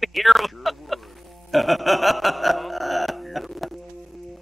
can hear him.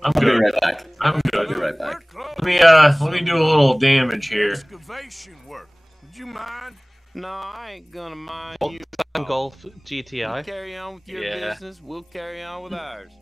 I'm I'll be good. right back. I'm I'll be good. right back. Let me uh, let me do a little damage here. Excavation work. Would you mind? No, I ain't gonna mind Well, you. Golf You GTI. carry on with your Yeah. business, we'll carry on with ours.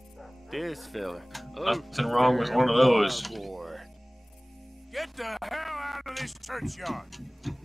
This fella. Nothing wrong with one of those. Boy. Get the hell out of this churchyard.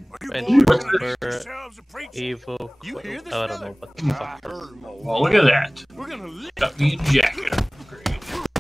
Or you And you gonna were leave yourselves a preacher. Evil. You hear this, I don't know what the fuck. heard. Well, look at that. We're gonna live. Got me a jacket upgrade.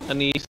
An East